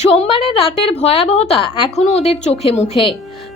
সোমবারের রাতের ভয়াবহতা এখনও ওদের চোখে মুখে।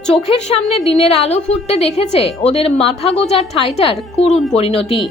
চোখের সামনে দিনের আলো ফুটতে দেখেছে ওদের মাথা গোজার ঠাইটার করুণ পরিণতি।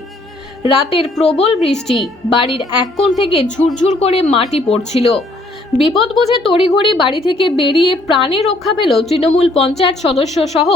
রাতের প্রবল বৃষ্টি বাড়ির এক কোণ থেকে ঝুরঝুর করে মাটি পড়ছিল। বিপদ বুঝে তড়িঘড়ি বাড়ি থেকে বেরিয়ে প্রাণে রক্ষা পেল তৃণমূল পঞ্চায়েত সদস্য সহ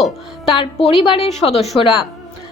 তার পরিবারের সদস্যরা।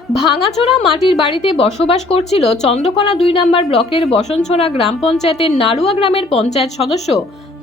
ভাঙাচোরা মাটির বাড়িতে বসবাস করছিল চন্দ্রকোনা দুই নম্বর ব্লকের বসনছোড়া গ্রাম পঞ্চায়েতের নাড়ুয়া গ্রামের পঞ্চায়েত সদস্য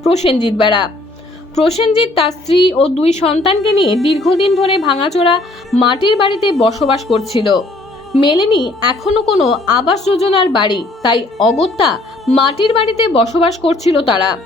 প্রসেনজিৎ বেড়া। প্রসেনজিৎ তার স্ত্রী ও দুই সন্তানকে নিয়ে দীর্ঘদিন ধরে ভাঙাচোরা মাটির বাড়িতে বসবাস করছিল। মেলেনি এখনও কোনো আবাস যোজনার বাড়ি, তাই অগত্যা মাটির বাড়িতে বসবাস করছিল তারা।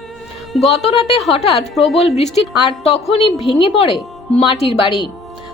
গত রাতে হঠাৎ প্রবল বৃষ্টি আর তখনই ভেঙে পড়ে মাটির বাড়ি।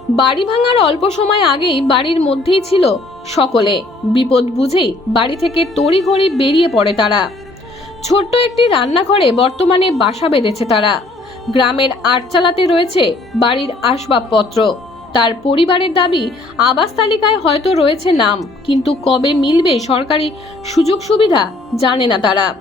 বাড়ি ভাঙার অল্প সময় আগেই বাড়ির মধ্যেই ছিল সকলে। বিপদ বুঝেই বাড়ি থেকে তড়িঘড়ি বেরিয়ে পড়ে তারা। ছোট্ট একটি রান্নাঘরে বর্তমানে বাসা বেঁধেছে তারা। গ্রামের আটচালাতে রয়েছে বাড়ির আসবাবপত্র। তার পরিবারের দাবি, আবাস তালিকায় হয়তো রয়েছে নাম, কিন্তু কবে মিলবে সরকারি সুযোগ সুবিধা জানে না তারা।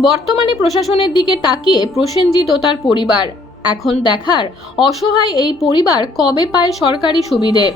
বর্তমানে প্রশাসনের দিকে তাকিয়ে প্রসেনজিৎ ও তার পরিবার। এখন দেখার অসহায় এই পরিবার কবে পায় সরকারি সুবিধে?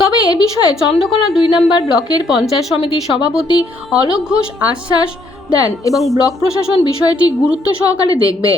তবে এ বিষয়ে চন্দ্রকোনা দুই নম্বর ব্লকের পঞ্চায়েত সমিতির সভাপতি অলোক ঘোষ আশ্বাস দেন এবং ব্লক প্রশাসন বিষয়টি গুরুত্ব সহকারে দেখবে।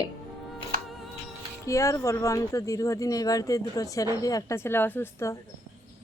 কি আর বলব, আমি তো দীর্ঘদিন এই বাড়িতে দুটো ছেলে নিয়ে, একটা ছেলে অসুস্থ,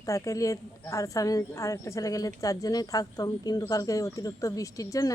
তাকে নিয়ে আর স্বামী, আর একটা ছেলে গেলে চারজনেই থাকতাম, কিন্তু কালকে অতিরিক্ত বৃষ্টির জন্য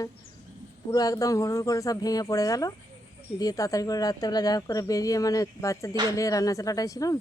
পুরো একদম হুড় করে সব ভেঙে পড়ে গেল। দিয়ে তাড়াতাড়ি করে রাত্রেবেলা যা করে বেরিয়ে মানে বাচ্চার দিকে নিয়ে রান্না চালাটাই ছিলাম।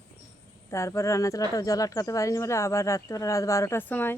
তারপরে রান্না চালাটাও জল আটকাতে পারিনি বলে আবার রাত্রেবেলা রাত বারোটার সময়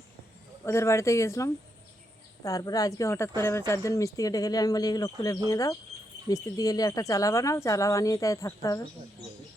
ওদের বাড়িতে গেছিলাম। তারপরে আজকে হঠাৎ করে এবার চারজন মিস্ত্রিকে ডেকে আমি বলি, এগুলো খুলে ভেঙে দাও। মিস্ত্রি দিয়ে গেলে একটা চালা বানাও, চালা বানিয়ে তাই থাকতে হবে।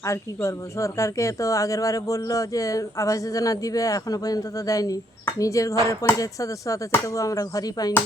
আর কি করব? সরকারকে তো আগের বারে বলল যে, আবাস যোজনা দিবে এখনও পর্যন্ত তো দেয়নি। নিজের ঘরের পঞ্চায়েত সদস্য, অথচ তবু আমরা ঘরই পাইনি।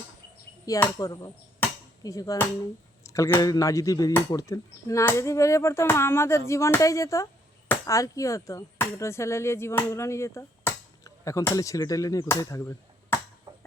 কি আর করব? কিছু করার নেই। কালকে না যদি বেরিয়ে পড়তেন? না যদি বেরিয়ে পড়তাম আমাদের জীবনটাই যেত। আর কি হতো? দুটো ছেলে নিয়ে জীবনগুলো নিয়ে যেত। এখন তাহলে ছেলে টেলে নিয়ে কোথায় থাকবেন?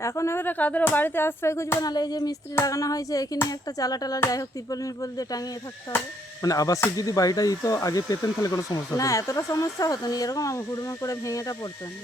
এখন এবারে কাদেরও বাড়িতে আশ্রয় খুঁজবো নাহলে এই যে মিস্ত্রি লাগানো হয়েছে এখানে একটা চালা টালা যাই হোক তিরপল মিরপল দিয়ে টাঙিয়ে থাকতে হবে। মানে আবাসিক যদি বাড়িটা দিত আগে পেতেন তাহলে কোনো সমস্যা না। এতটা সমস্যা হতো না এরকম হুড়মুড় করে ভেঙেটা পড়তো না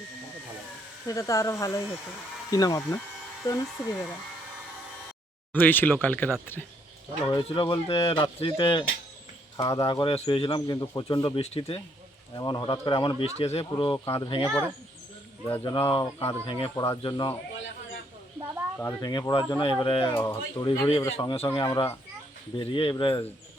সেটা তো আরও ভালোই হতো। কি নাম আপনার? তনুশ্রী বেড়া হয়েছিল কালকে রাত্রে। ভালো হয়েছিল বলতে রাত্রিতে খাওয়া দাওয়া করে শুয়েছিলাম কিন্তু প্রচণ্ড বৃষ্টিতে। এমন হঠাৎ করে এমন বৃষ্টি এসে পুরো কাঁধ ভেঙে পড়ে। যার জন্য কাঁধ ভেঙে পড়ার জন্য কাঁধ ভেঙে পড়ার জন্য এবারে তড়ি ঘড়ি এবারে সঙ্গে সঙ্গে আমরা বেরিয়ে এবারে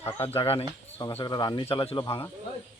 থাকার জায়গা নেই। সঙ্গে সঙ্গে একটা রান্নি চালা ছিল ভাঙা।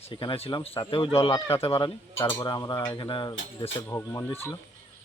সেখানে ছিলাম। তাতেও জল আটকাতে পারেনি। তারপরে আমরা এখানে দেশের ভোগ মন্দির ছিল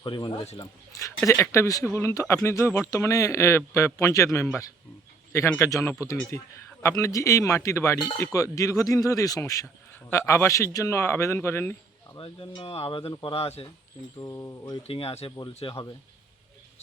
হরি মন্দিরে ছিলাম। আচ্ছা একটা বিষয় বলুন তো। আপনি তো বর্তমানে পঞ্চায়েত মেম্বার। এখানকার জনপ্রতিনিধি। আপনার যে এই মাটির বাড়ি দীর্ঘদিন ধরে তো এই সমস্যা। আবাসের জন্য আবেদন করেননি? আবাসের জন্য আবেদন করা আছে কিন্তু ওয়েটিংয়ে আছে বলছে হবে।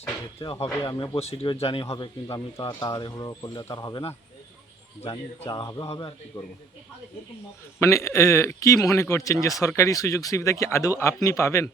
সেক্ষেত্রে হবে আমিও প্রসিডিওর জানি হবে কিন্তু আমি তো আর তাড়াহুড়ো করলে তার হবে না। জানি যা হবে হবে আর কি করব। মানে কি মনে করছেন যে সরকারি সুযোগ সুবিধা কি আদৌ আপনি পাবেন?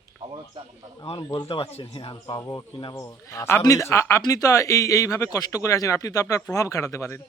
এখন বলতে পারছি না আর পাবো কি না পাবো আশা আপনি রয়েছে। আপনি তো এই এইভাবে কষ্ট করে আছেন আপনি তো আপনার প্রভাব খাটাতে পারেন।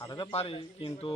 হারাতে পারি কিন্তু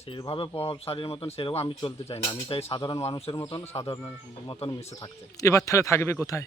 সেইভাবে প্রভাবশালীর মতন সেরকম আমি চলতে চাই না। আমি চাই সাধারণ মানুষের মতন সাধারণের মতন মিশে থাকতে। এবার তাহলে থাকবে কোথায়?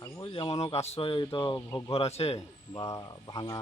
থাকব যেমন হোক আশ্রয় ওই তো ভোগ ঘর আছে বা ভাঙা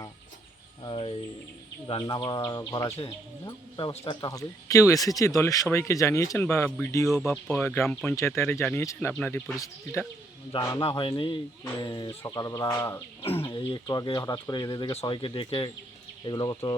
রান্না বা ঘর আছে ব্যবস্থা একটা হবে। কেউ এসেছে দলের সবাইকে জানিয়েছেন বা বিডিও বা গ্রাম পঞ্চায়েতে জানিয়েছেন আপনার এই পরিস্থিতিটা? জানানো হয়নি সকালবেলা এই একটু আগে হঠাৎ করে এদের দিকে সবাইকে ডেকে এগুলো তো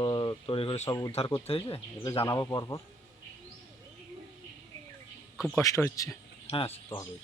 তৈরি করে সব উদ্ধার করতে হয়েছে এগুলো জানাব পরপর। খুব কষ্ট হচ্ছে। হ্যাঁ সে তো হবে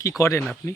কি করেন আপনি?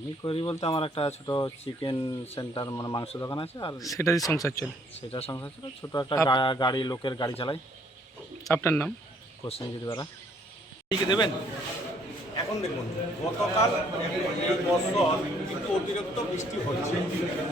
আমি করি বলতে আমার একটা ছোট চিকেন সেন্টার মানে মাংস দোকান আছে আর সেটা দিয়ে সংসার চলে। সেটা সংসার ছিল ছোটো একটা গা- গাড়ি লোকের গাড়ি চালাই। আপনার নাম? কোচিং দ্বারা ঠিক দেবেন? এখন দেখুন গতকাল এই বছর কিন্তু অতিরিক্ত বৃষ্টি হচ্ছে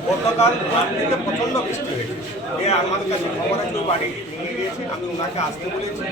গতকাল রাত্রিতে প্রচণ্ড বৃষ্টি হয়েছে। এ আমার কাছে খবর আছে বাড়ি ভেঙে গিয়েছে আমি ওনাকে আসতে বলেছি।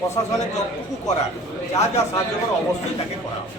প্রশাসনের যতটুকু করার যা যা সাহায্য করে অবশ্যই তাকে করা হবে।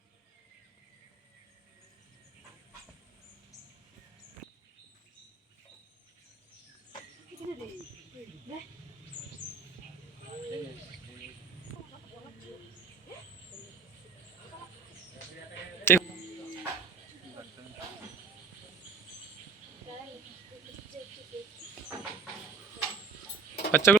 বাচ্চাগুলো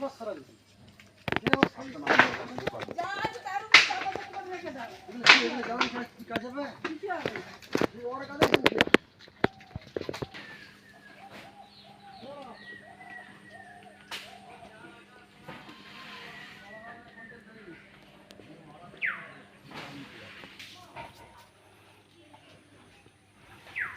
তোর সাথে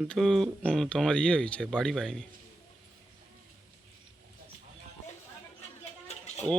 কিন্তু তোমার ইয়ে হয়েছে বাড়ি পায়নি ও